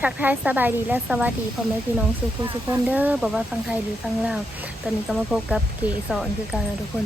ทักทายสบายดีและสวัสดีพ่อแม่พี่น้องสุขุสุขคนเด้อบอกว่าฟังไทยหรือฟังลาวตอนนี้ก็มาพบกับเกสอนคือกันนะทุกคน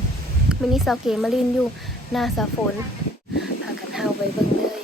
มินิสาวเกมาลินอยู่หน้าสาฝนพากันเฮาไปเบิ่งเลย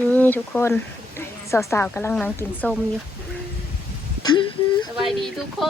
นี่ทุกคนสาวๆกำลังนั่งกินส้มอยู่สบายดีทุกค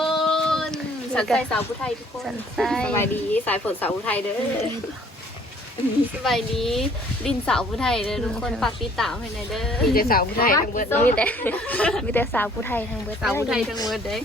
นสันใจสาวผู้ไทยทุกคนสันไส้สบายดีสายฝนสาวผู้ไทยเด้อ สบายดีดินสาวผู้ไทยเด้อทุกคนฝากติดตามให้หน่อยเด้อมีแต่สาวผู้ไทยทั้งเบิดมีแต่มีแต่สาวผู้ไทยทั้งเบิดสาวผู้ไทยทั้งหมดเด้อ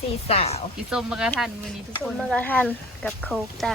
สี่สาวพี่ส้มมากระทันมือนี้ทุกคส้มนมะกระทันกับโคกจ้ะ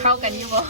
เข้ากันอยู่บ่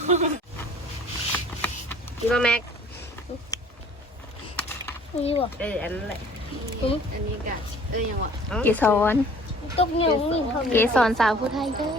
กินมาแม็กนี่บ่เอออันนั้นแหละอันนี้กะเอ้ยยังวะเกสรตกเงี้ยนี่เขาเกสรสาวผู้ไทยเด้อ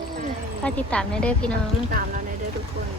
ฝากติดตามในเด้อพี่น้องติดตามเราในอยเด้อทุกคนเด้อ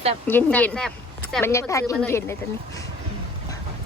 แซ่บเย็นๆ แซ่บแซ่บแซ่บรรยากาศทุคซื้อมเย็นๆเลยตอนนี้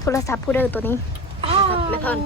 โทรศัพท์ผู้เดินตัวนี้ไม่ทอน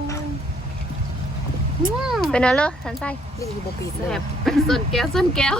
เป็นอะไรเลยสันไส้นี่คือบ่ปีดเลแซ่ยบส่วนแก้วส่วนแก้ว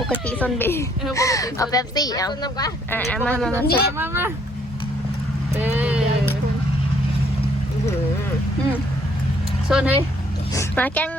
ปกติซนเบเออปกติเอาแป๊บซี่เอาต้นน้ำปลาอะอะมามามาเย็นมามาเอออืมโซนเฮ้ยมาแกล้ง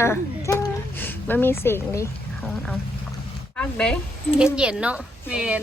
อะแจ้งมันมีเสียงดิห้องเอาอั กเด้เย็นเย็นๆเนาะเมน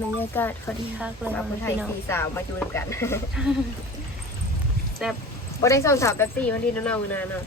บรรยากาศพอดีคักเลยสาวผู้ไทยพี่น้องสี่สาวมาจูนกันแซ่บบ่ได้สาวสาวแป๊บซี่มันดีน้ำเน่าอยู่นานเนาะ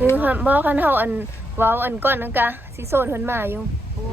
อือครับบอกคันเฮาอันเว้าอันก่อนนะกะสิโซนเพิ่นมาอยู่โอ้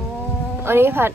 อันนี้ผัด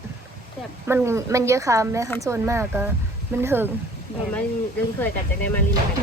แซ่บ มันมันเยอะคำเลยคันโซนมากก็มันถึงเรามาเล่นเคยกันจากได้มาลินกัน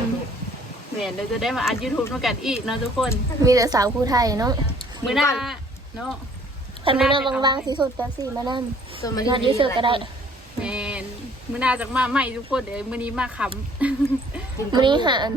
เมนเราจะได้มาอัดยูทูบด้วยกันอีกเนาะทุกคน มีแต่สาวผู้ไทยเนาะมื้อหน้าเนาะ คันมื้อหนาบางๆสิโซนแป๊บซี่มานั่นส่วนมานัดยืดเสือก็ได้เมนมื้อหน้าจากมาใหม่ทุกคนเดี๋ยวมื้อนี้มาขวันนี้หาอัน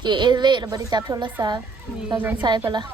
เก๋เอเวเราบริจับโทรศัพท์เราสนใจไปละ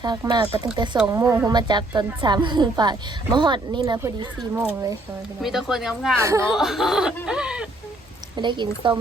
ทักมากก็ตั้งแต่สองโมงผมมาจับตอนสามโมงป่ายมาหอดนี่นะพอดีสี่โมงเลยำมีแต่คนงามๆเนาะไม่ได้กินส้ม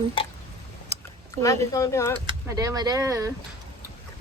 มากินส้มพี่น้องมาเด้อมาเด้อ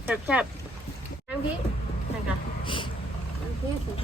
แซ่บน้ำพริกนั่นค่ะ น้ำพริก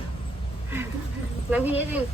น้ำพริกจริงๆ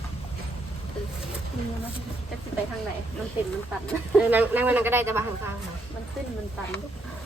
จะไปทางไหน มันติดมันตันเออนั่งนั่งมันก็ได้จะมาหันข้างค่ะมันขึ้นมันตัน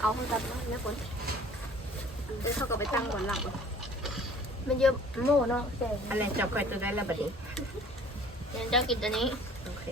เอาให้ตันมาเนี่ยคนเดี๋ยวเขาก็ไปตั้งบนหลังมันเยอะโม่เนาะแต่อะไรจับก่อยตัวได้แล้วบัดนี้ยังเจ้ากินตัวนี้โอเค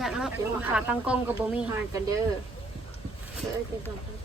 งัดเนาะขาตั้งกล้องกับโบมี่ห่างกันเด้อเอ้ยไปก่อนไปก่อน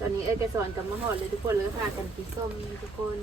ตอนนี้เอ้ยแกสอนกับมะฮอดเลยทุกคนเลยพากันกินส้มทุกคน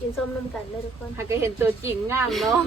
กินส้มน้ำกันเลยทุกคนหากเห็นตัวจริงงามเนาะ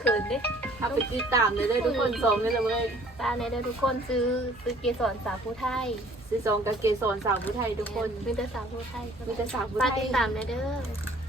เขินเด้เอาไปติดตามเลยได้ทุกคนสองเลยละเว้ยตาในเด้อทุกคนซื้อซื้อเกสรสาวผู้ไทยซื้อสองกับเกสรสาวผู้ไทยทุกคนมีแต่สาวผู้ไทยมีแต่สาวผู้ฝาไทกยติดตามในเด้อ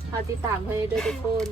พาติดตามให้ด้วยทุกคน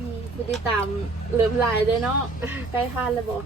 นี่ผู้ติดตามเริ่มลายเลยเนาะใกล้พานแล้วบอก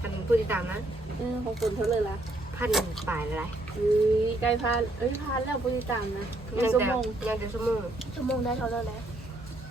พันผู้ติดตามนะเออของคนเท่าเลยล่ะ พันป่ายอะไรเอ้ยใกล้พานเอ้ยพานแล้วผู้ติดตามนะมียังชั่วแต่โมงยังแต่ชั่วโมงชั่วโมงได้เท่าไหร่แล้ว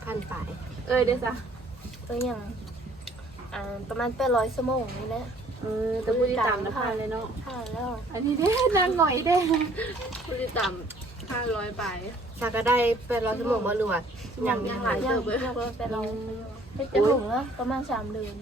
พันป่ายเอ้ยเด้อจ้ะก็ยังอ่าประมาณแปดร้อยชั่วโมงนี่แหละเออแต่ผู้ติดตามนะพานเลยเนาะผ่านแล้ว อันนี้เด้นางหน่อยเด้ผู้ติดตามห้าร้อยไปชาก็ได้แปดร้อยชั่วโมงบ่หรือว่ายังมียังหลายยังยังแปดร้อยเป็นจะถึงแล้วประมาณสามเดือน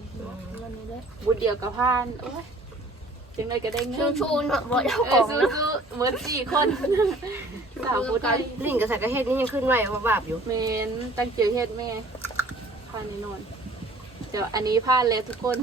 วันนี้เลยบุญเดียวกับพานโอ้ย จังไดก็ได้เงินชูชูเนาะบ่เจ้าเอขอองสู้เนาะสู้เหมือนสี่คนสาวผู้ไทยลิงกับสักกระเฮ็ดนี่ยังขึ้นไหวว่าบาปอยู่เมนตั้งเจอเฮ็ดแม่พานแน่นอนเดี๋ยวอันนี้พานแล้วทุกคน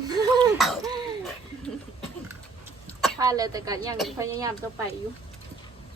พานแล้วแต่กันยังพยายามจะไปอยู่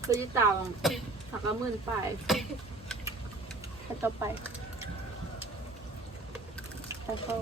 เพื่อที่ตามหักละหมื่นไปถ้าจะไปไปเข้า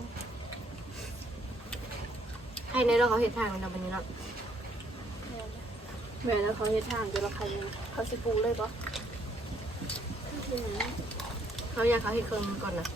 ใครในเราเขาเห็นทางเราวันนี้เนาะ แม่แล้วเขาเฮ็ดทางจะราคายังไงเขาสิปูเลยปะเขาอยากเขาเห็นคนก่อนนะ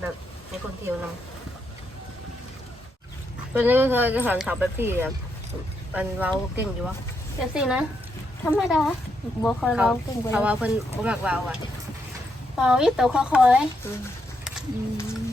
แบบในคนเที่ยวเราตอนนี้ก็เคยจะสอนสาวแบบพี่อะมันเราเก่งอยู่วะเดี๋ยวสินะธรรมดาบัวคอยเขาร้องเก่งกว่าเขาว่าเพิ่นบ่มักเราอะเปล่าอีตัวคอยคอยอืมอืม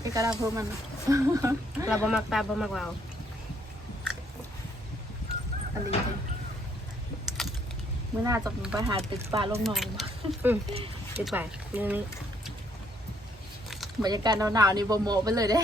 ไอ้กระดาษเพิ่มมัน เราบ่มักตาบ่มักเราอันนี้ เลยเมื่อหน้าจะไปหาตึกปลาลงหนองอืมติดไปทีนี้บรรยากาศหนาวๆนี่บ่เหมาะไปเลยเด้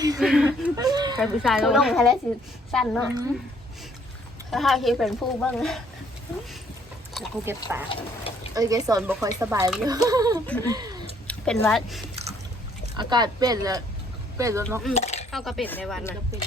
ใครผู้ชายผู้ก็น้องไทยและสิสั้นเนาะถ้าหาที่เป็นผู้บ้างนะกูเก็บปากเอ้ยแกสอนบ่ค่อยสบายอยู่เป็นหวัด อากาศเปลี่ยนแล้วเปลี่ยนแล้วเนาะเข้าก็เป็ดในวันนะจะเป็น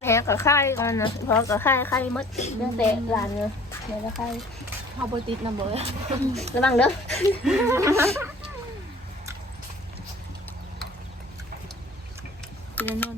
แพ้กับไข้กันนะเพราะกับไข้ไข้หมดตั้งแต่หลานเลย เดี๋ยวละไข้เฮาบ่ติดนำบ่เลยระวังเด้อกินนอน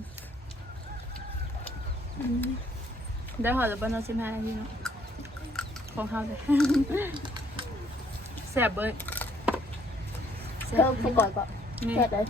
ได้หอดแล้วบ่เนาะ15นาทีเนาะของเฮาเลยแซ่บเบิดแซ่เริ่บมไปก่อนก่อนนี่แซ่บเลย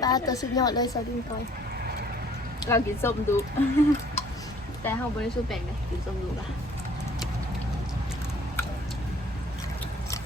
ปลาตัวสุดยอดเลยสดินก่อนเรากินส้มดู แต่เฮาบ่ได้สู้แป้งเลยกินส้มดูล่ะ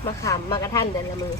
มาขามมากระทันเดินละมือ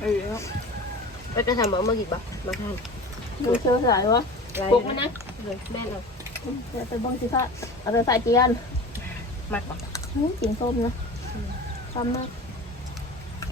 เออไปกระทำบอกเมื่อกี้ปะมาทันดูเชื่อสายวะไรปลุกมันนะแม่เราเดี๋ยวไปบ้องสิฟ้าเอาไปฝาเจียนมัดปะอืมกินส้มนะซ้ำมาก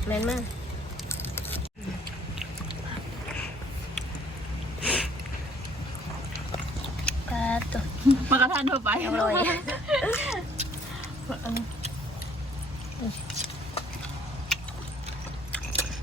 แม่นมากปลาตัวมากระทานทั่วไปอร่อย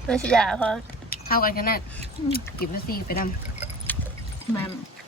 ไม่ใช่ยาเขาเข้ากันขนาดกิบมาซีไปนแม่นำ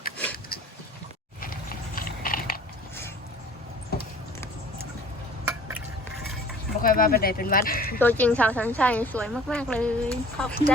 บ่ค่อยว่าไปไหนเป็นวัด ตัวจริงชาวสันชัยสวยมากๆเลย ขอบใจ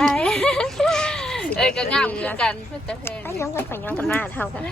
เอ้ยก็งามคือกันเพื่อแต่แพงไอ้ยังกันฝังยังกันหน้าเท่ากัน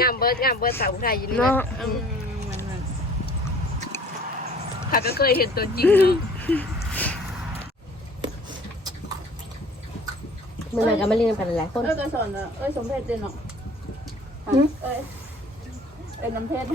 งามเบิร์ดงามเบิร์ดสาวผู้ไทยอยู่นี่เนาะ นะ อืมเหมือนกัน ค่ะก็เคยเห็นตัวจริงเนาะเมื่อไหร่ก็มาเรียนกันหลายคน เอ้ยก็สอนเนาะเอ้ยสมเพชเด่นเนาะหืมเอ้ยเอ้ยน้ำเพชร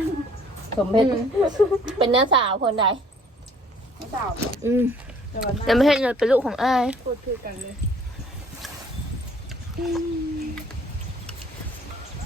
สมเพชรเป็นน้าสาวคนใดน้องสาวเนาะอืมแต่ว่าหแต่น้าไม่ใช่เลยเป็นลูกของอ้ายพูดคือกันเลย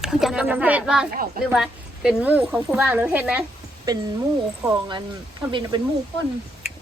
รู้จักกับน้ำเพชรบ้างหรือว่า เป็นหมู่ของผู้บ้างน้ำเพชรนะ เป็นหมู่ของอันถ้าบินเป็นหมู่คน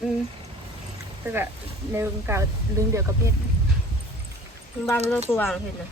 อืมแต่ก็ในวงการเรื่องเดียวกับเพชรบ้านเลิกตัววางเห็นนะ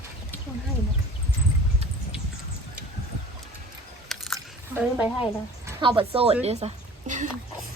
เออไปให้นะเฮาบัดโสดเดี๋ยวซะ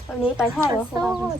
วันนี้ไปให้แล้วโสด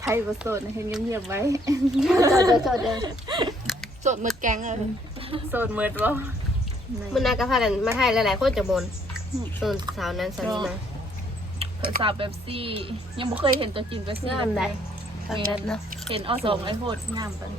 ไทยประโสดนะเห็นเงียบๆไว้โสดโสดเดี๋ยวสดหมดแกงเลยโสดเมิดวะมื่อนายก็พากันมาไทยหลายๆคนจะบน ส่วนสาวนั้นสาวนี้มาสาวแบบซี่ ยังไม่เคยเห็นตัวจริงก็ซี่งามได้ทำแบบเนาะเห็นอสองไอโพดงามปัน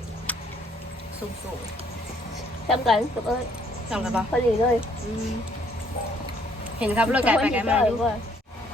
สูงสูงจำกันกับเอ้ยจำกันปะพอดีเลยเห็นครับรถไก่ไปไกันมาดู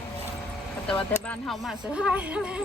ๆแต่ว่าแต่บ้านเฮามากเสียดาย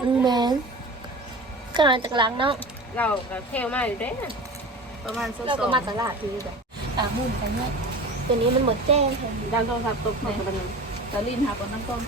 อืมแมนกำลังจากหล้างเนาะเราก็เที่ยวมาอยู่เด้ประมาณสักเราสก็องมาตลาดทีแบบตามมุ่นไปเนี่ย ตัวนี้มันหมดแจ้งค่ะดังโทรศัพท์ตกในกระนึงตะลินหาปนน้ำต้ม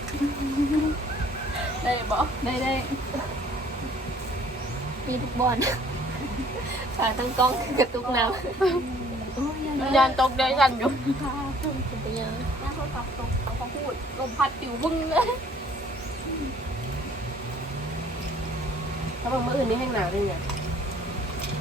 ได้บ่ได้ได้มีทุกบอลขาตั้งกล้องกระตุกน้ำยานตกได้กันอยู่เป็นไปยังน้าโทรศัพท์ตกเขาก็พูดลมพัดปิวบึ้งเลยเขาบอกเมื่ออื่นนี่แห้งหนาวด้วยเนี่ย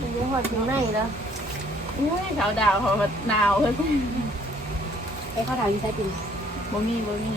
มันยังหอดถึงไหนแล้วอุ้ยขาวดาวเขาแบบหนาวเฮ้ย ไอ้ข้าวถาวยี่ไซตินบ่มีบ่มี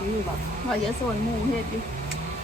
นี่บอกว่าจะโซนหมู่เฮ็ดอยู่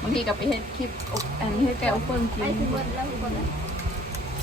บางทีก็ไปเฮ็ดคลิปอกอันนี้เฮ็ดแก้วเฟิ่งกินไอ้ทุกคนแล้วทุกคนแล้ว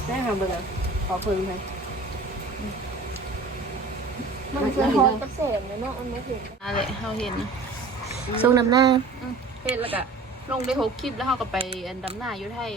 ได้ค่ะเบอร์ขอเพิ่งไปมันจะหอดกับแสงเลยเนาะมันไม่เห็นอะไรเฮาเห็นนะช่วงน้ำหน้าอืมเฮ็ดแล้วก็ลงได้หกคลิปแล้วเฮาก็ไปอันดำหน้าอยู่ไทย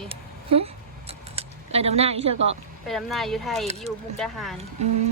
เออดำหน้าอีเชื่อก็ไปดำหน้าอยู่ไทยอยู่มุกดาหารอืม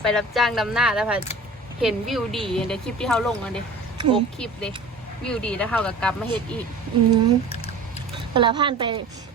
ไปรับจ้างดำหน้าแล้วค่ะ เห็นวิวดีในคลิปที่เขาลงอันเด้อืมหกคลิปเด้วิวดีแล้วเขาก็กลับมาเฮ็ดอีก อืมเวลาผ่านไป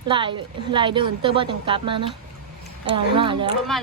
หลายหลายเดินเตอร์บอจังกลับมานะไปหลังหน้าแล้วประมาณ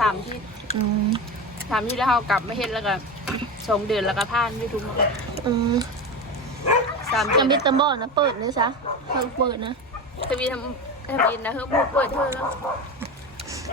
สามที่อืมสามที่แล้วเขากลับมาเฮ็ดแล้วก็สองเดือนแล้วก็ผ่านยูทูบอืมสามเดือยันงมีตำบอนะเปิดเลยซะเพิ่งเปิดนะทวีทำทวีนะเฮ้ยพูดเปิดเธอแล้ว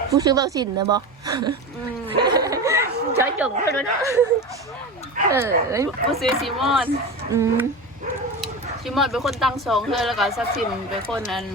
ผู้ซื้อวัคซีนนะบออืมช้อยจงเท่านั้นเออผู้ซื้อซีมอนอืมซีมอดเป็นคนตั้งสองเธอแล้วก็ซักซิมเป็นคนอัน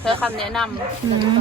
เธอคำแนะนำอืม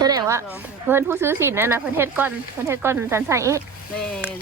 แสดงว่า เพื่อนผู้ซื้อสินนั่นนะเพื่อนเฮ็ดก้อนเพื่อนเฮ็ดก้อนสันใส่อีกเป็น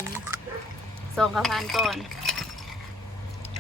สองกระพานก่อน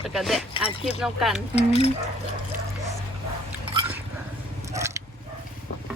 แล้วก็เด็อัดคลิปน้องกันอืม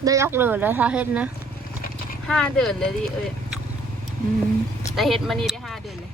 ได้ยักเลยแล้วถ้าเฮ็ดนะ ห้าเดือนเลยดิเอ้ยอืมแต่เฮ็ดมานี่ได้ห้าเดือนเลย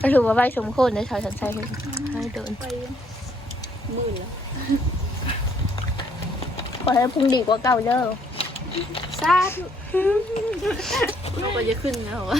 ก็ถือว่าใบสมโคนในชาวสันใส่เฮ็ดให้เดินไปหมื่นแล้วขอให้พุ่งดีกว่าเก่าเด้อซาธุเราก็จะขึ้นแล้ววะ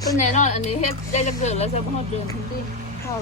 เป็นแน่นอนอันนี้เฮ็ดได้จักเดือนแล้วจะมาฮอดเดือนที่เข้า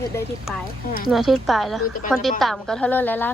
เฮ็ดได้ที่ปลายเนื้อที่ปลายแล้วดูจะไปคนติดตามก็เท่าเลิศแล้วล่ะ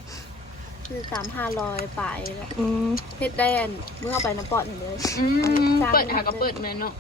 คือสามห้าร้อยปลายแล้วอืมเฮ็ดได้อันเมื่อเอาไปน้ำปอดเห็นเลย อืมเปิดหาก็เปิดเลยเนาะ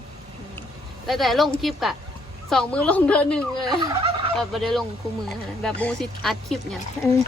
แล้วแต่ลงคลิปกะสองมือลงเดือนหนึ่งเลยแบบไม่ได้ลงคู่มือนะแบบบูสิอัดคลิปเนี่ยอืม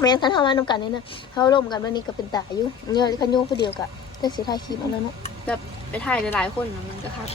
แม่นคันเฮามานํกันนี่นะเฮาร่วมกันแบบนี้ก็เป็นตาอยู่เนี่ยคันโยงผู้เดียวกะจะสิถ่ายคลิปเอาแล้วเนาะแบบไปถ่ายหลายๆคนนะมันก็คัก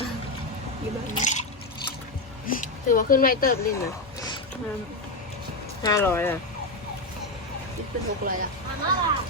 อยู่แบบนี้ถือว่าขึ้นไวเติบลินนะอืมห้าร้อยอะ เป็นหกร้อยละ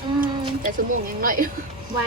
อืมแต่ชั่วโมงยังน้อยไว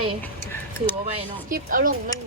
คือว่าไวเนาะคลิปเอาลงมัน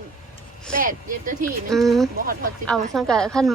แปดเย็นนาทีนึงอืมบ่ฮอดฮอดสิบเอาซั่นก็คัน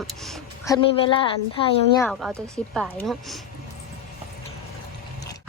คันมีเวลาอันถ่ายยาวๆก็เอาจักสิปลายเนาะ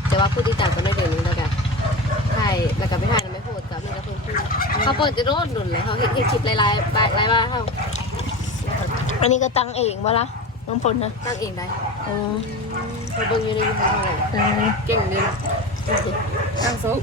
แต่ว่าผู้ติดตามก็ไม่เดือนนึงแล้วกันถ่ายแล้วก็ไปถ่ายแล้วไม่โพสต์กับมีแต่คนพูดเขาเปิดจะโดนหนุนเลยเขาเห็นคลิปหลายๆหลายหลายว่าเขาอันนี้ก็ตั้งเองบ่ล่ะ น้องฝนนะตั้งเองได้อืมเขาเบิ่งอยู่ในยูทูบเลยอืมเก่งเลยตั้งสอง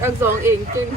ตั้งสองเองเก่ง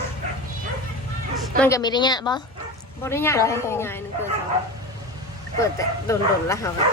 มันก็มีได้เงี้ยบ่บริญญาได้ง่ายๆนึงเปิดเขาเปิดแต่โดนๆแล้วเขาก็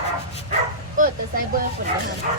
เปิดแต่ไซเบอร์ฝนนะคะ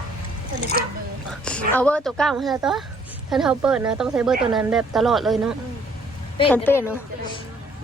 ฉันเป็นเบอร์เอาเบอร์ตัวเก้ามาให้แล้วตัวท่านเฮาเปิดนะต้องใช้เบอร์ตัวนั้นแบบตลอดเลยเนาะแคนเป้เนอะ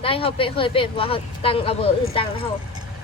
ได้เขาเปเคยเป็นเพราะว่าเขาตั้งเอาเบอร์อื่นตั้งแล้วเขา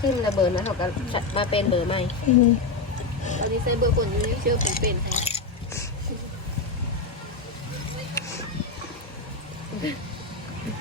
ขึ้นระเบอร์นะเขาก็จัดมาเป็นเบอร์ใหม่อืมตอนนี้ใช้เบอร์คนอยู่ในเชื่อผมเป็นค่ะ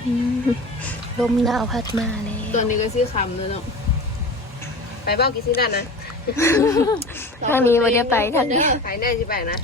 อืมลมหนาวพัดมาเลยตัวนี้ก็ชื่อคำเลยเนาะไปบ้ากี่สินั่นนะทางนี้บ่ได้ไปทางเด้นี้อขายแน่สิไปนะ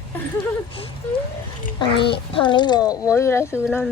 ทางนี้ทางนี้บ่บ่อยู่แล้วซื้อนั่น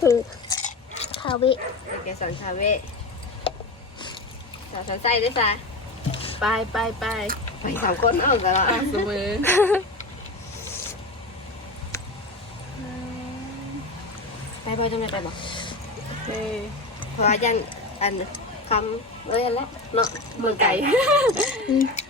คือคาเวเป็นแกสันชาเว สาวสันไส้ด้วยซ้าไปไปไปไปสองคนเอาแต่ละอะสมือไปบ่จะไมไปบ่เฮ้ยเพราะว่ายันอันคำเลยอันละเนาะเมืองไก่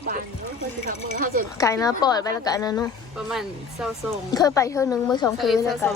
บานเนาะคนที่ขับเมืองเข้าสุดไก่หน้าปอดไปแล้วกันนะเนาะประมาณเศร้าทรงเคยไปเท่านึงเมื่อสองคืนแล้วกัน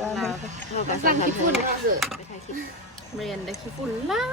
แล้วก็สั่งขี้ฝุ่นเข้าสุดไปถ่ายคลิป เรียนได้ขี้ฝุ่นไล่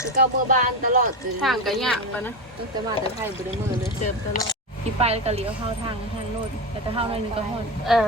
คือเก้าเมื่อบ้านตลอดทางก็ยากปะนะตั้งแต่มาแต่ไทยบุรีเมืองเลยเจิมตลอดที่ไปแล้วก็เลี้ยวเข้าทางทางโน้นแต่จะเข้าในนึงก็ฮอดอ่า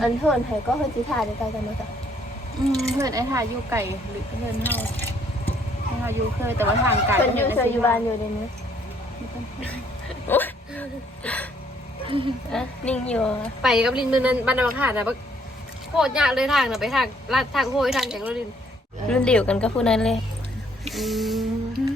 อันเพื่อนไผก็เคยสิถ่ายด้วยกันกันมาจ้ะอืมเพื่อนไอ้ทาอยู่ไก่หรือเพื่อนเฮาไอ้ทาอยู่เคยแต่ว่าทางไก่เพิ่นอยู่เคยอยู่บ้านอยู่ในนี้อะนิ่งอยู่อะไปกับลินมือนั้นบ้านนาวขาดนะบักโคตรยากเลยทางนะไปทางลาดทางโค้ยทางแข็งรลิน รุ่นเดียวกันกับผู้นั้นเลยอืม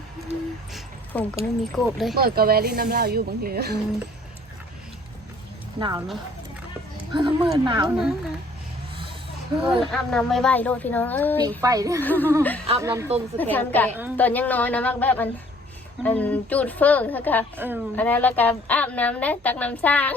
ผมก็ไม่มีโกบเลยเปิดกระแวลินน้ำลาวอยู่บางทีก็อืมหนาวเนาะน้ำมือหนาวนะเอออาบน้ำไม่ไหวโดดพี่น้องเอ้ยผิงไฟเนี่ยอาบน้ำต้มสแกฉันนกะแกะตอนยังน้อยนะมักแบบมันอันจูดเฟิงเท่ากับเอออันนั้นแล้วก็อาบน้ำได้ตักน้ำสร้าง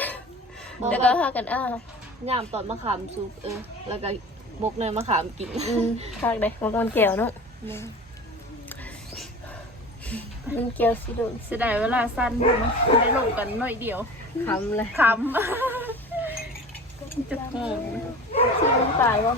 แล้วก็พากันอ้าวย่ามตอนมะขามซุปเออ แล้วก็ บกเนยมะขามกินอืมพากได้มันกอนเกี่ยวเนาะมันเกี่ยวสิโดนเสียดายเวลาสั้นอยู่เนาะได้ลงกันหน่อยเดียวคำเลยคำจะโงงชิมูป่ายวะ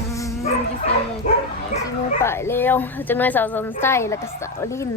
อืมยี่สิบโมงชิมูป่ายเร็วจังหน่อยสาวสนไส้แล้วก็สาวลิน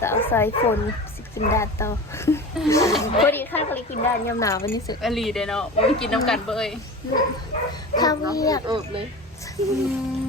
สาวสายฝนสิกินดาดต่อพอดี ลิกินดาดยามหนาวันนี้สึกอลีเด้เนาะโอ้กินน้ำกันเบยข้าวเวียกเอิบเลย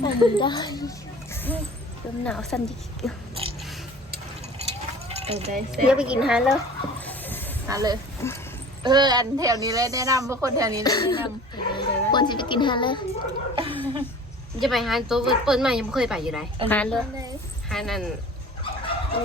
สั่ได้ลมหนาวสั่นจิกเออได้เดี๋ยวไปกินฮาเลยหาเลยเอออันแถวนี้เลยแนะนำเพื่อคนแถวนี้เลยแนะนำคนสิไปกินฮาเลยจะไปหานตัวเปิดใหม่ยังไม่เคยไปอยู่ไหนฮานเลยหานั่น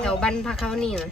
แถวบ้านพักเขานี่นะ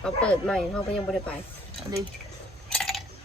ไปเขาเปิดใหม่เขาก็ยังไม่ได้ไป เอาดิ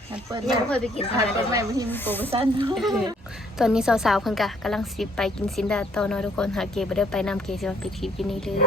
มันเปิดยังไม่เคยไปกินทานเปิดใหม่บางทีมีโปรโมชั่นตอนนี้สาวๆเพิ่นกะกำลังสิไปกินสินดาต่อเนาะทุกคนหาเกบ่ได้ไปนำเกสิมาปิดคลิปอยู่นี่เลย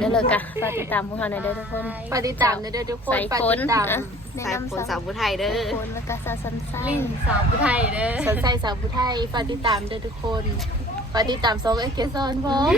นั่นเลยกะฝากติดตามพวกเราหน่อยเด้อทุกคนฝากติดตามเด้อทุกคนสายฝากฝนติดตามอะสายฝนสาวผู้ไทยเด้อฝนแล้วก็ซาซันซ่าลิ้นสาวผู้ไทยเด้อสนใจสาวผู้ไทยฝากติดตามเด้อทุกคน ฝากติดตามซองเอเกซอนพร้อม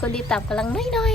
คนติดตามกำลังน้อย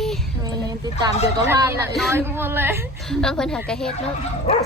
วันนี้ติดตามเดี๋ยวก็พลาดละน้อยหมดเลย ๆน้องเพิ่นหากระเฮ็ดเนาะ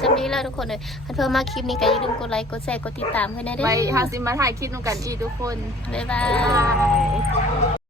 สำนี้แล้วทุกคนเลยถ้าเพิ่มมาคลิปนี้ก็อย่าลืมกดไลค์กดแชร์กดติดตามให้นะเด้อไว้หาซิมาถ่ายคลิปนูกันอีกทุกคน บ๊ายบายบ๊ายบาย